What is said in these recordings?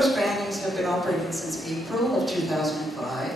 those bannings have been operating since April of 2005,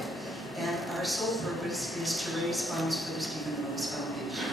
and our sole purpose is to raise funds for the Stephen Lewis Foundation.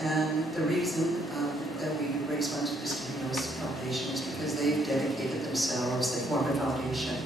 And the reason um, that we raise funds for the Stephen Lewis Foundation is because they've dedicated themselves, they form a foundation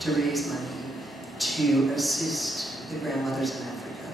to raise money to assist the grandmothers in Africa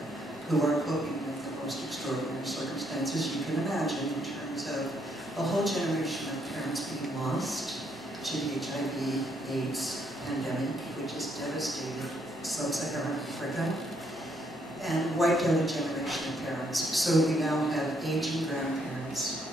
who are coping with the most extraordinary circumstances you can imagine in terms of a whole generation of parents being lost, to the HIV, AIDS pandemic, which has devastated sub-Saharan Africa and wiped out a generation of parents. So we now have aging grandparents,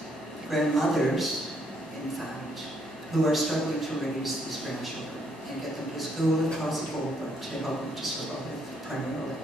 grandmothers, in fact, who are struggling to raise these grandchildren and get them to school if possible, but to help them to survive primarily.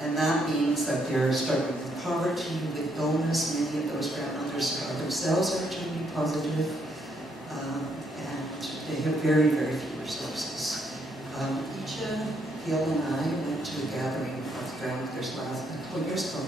And that means that they're struggling with poverty, with illness. Many of those grandmothers are themselves HIV positive, um, and they have very, very few resources. Um, Icha, Gil, and I went to a gathering of grandmothers last couple years ago,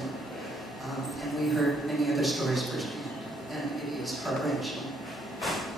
um, and we heard many other stories firsthand, and it is heart-wrenching.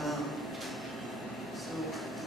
Um, so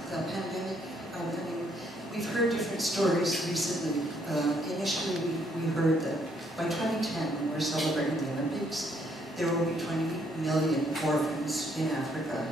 the pandemic, I mean, we've heard different stories recently. Uh, initially, we, we heard that by 2010, when we're celebrating the Olympics, there will be 20 million orphans in Africa.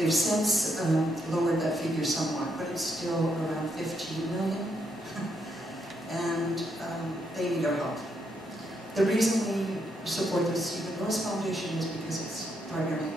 They've since um, lowered that figure somewhat, but it's still around 15 million. and um, they need our help. The reason we support the Stephen Mills Foundation is because it's primarily,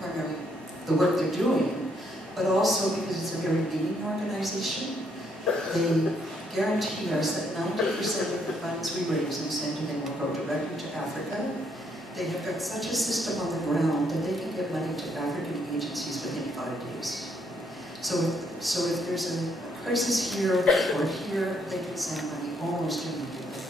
primarily the work they're doing, but also because it's a very leading organization. They guarantee us that 90% of the funds we raise and send to them will go directly to Africa. They have got such a system on the ground that they can give money to African agencies within five days. So if, so if there's a crisis here or here, they can send money almost immediately.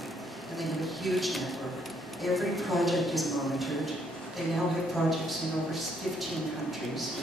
And they have a huge network. Every project is monitored. They now have projects in over 15 countries.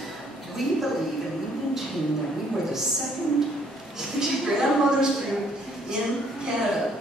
We believe and we maintain that we were the second grandmother's group in Canada.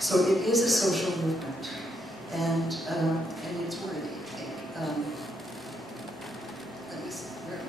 So it is a social movement, and um, and it's worthy, I think. Um, let me see, where-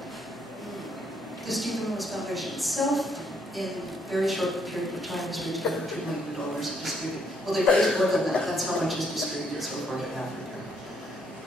the Stephen Mills Foundation itself, in a very short period of time, has reached over two million dollars distributed. Well, they raised more than that. That's how much is distributed so far to Africa.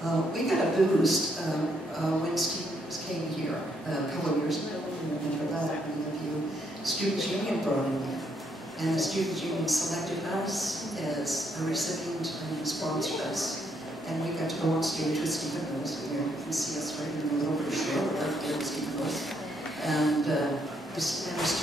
Uh, we got a boost um, uh, when Steve came here uh, a couple of years ago. Remember that, many of you. Students' Union brought him in. And the Students' Union selected us as a recipient and sponsored us. And we got to go on stage with Stephen Mills. Here you can see us right in the little brochure right there with Stephen Mills. And, uh, the,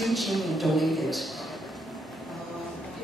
and donated uh,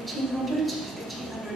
$1,500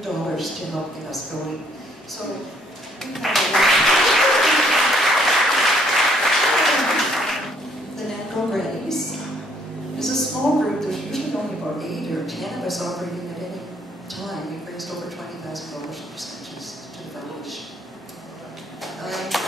$1,500 to help get us going. So we have the Nan Go Grannies is a small group. There's usually only about eight or ten of us operating at any time. We've raised over twenty thousand dollars in percentages to the foundation. Um,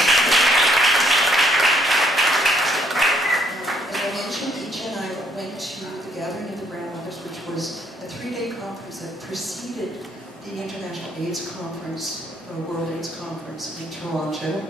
mentioned, and I went to the Gathering of the Grandmothers, which was a three-day conference that preceded the International AIDS Conference, uh, World AIDS Conference in Toronto.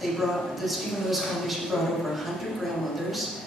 They brought, the Stephen Lewis Foundation brought over 100 grandmothers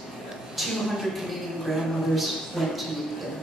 200 Canadian grandmothers went to meet them,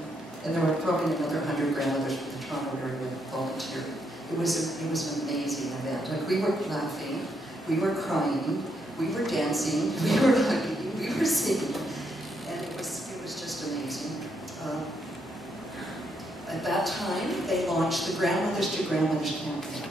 and there were probably another 100 grandmothers from the Toronto area volunteering. It was, a, it was an amazing event. Like, we were laughing, we were crying, we were dancing, we were hugging, we were singing, and it was, it was just amazing. Uh, at that time, they launched the Grandmothers to Grandmothers campaign.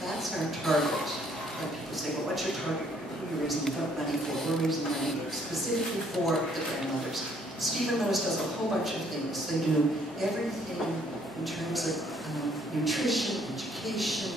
That's our target. And people say, well, what's your target? Who are you raising money for? We're raising money specifically for the grandmothers. Stephen Lewis does a whole bunch of things. They do everything in terms of um, nutrition, education,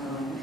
um,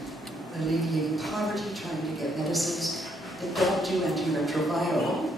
alleviating poverty, trying to get medicines. They don't do antiretroviral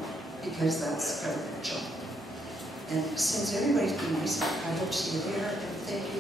because that's government job. And since everybody's been nice, I hope to see you there, and thank you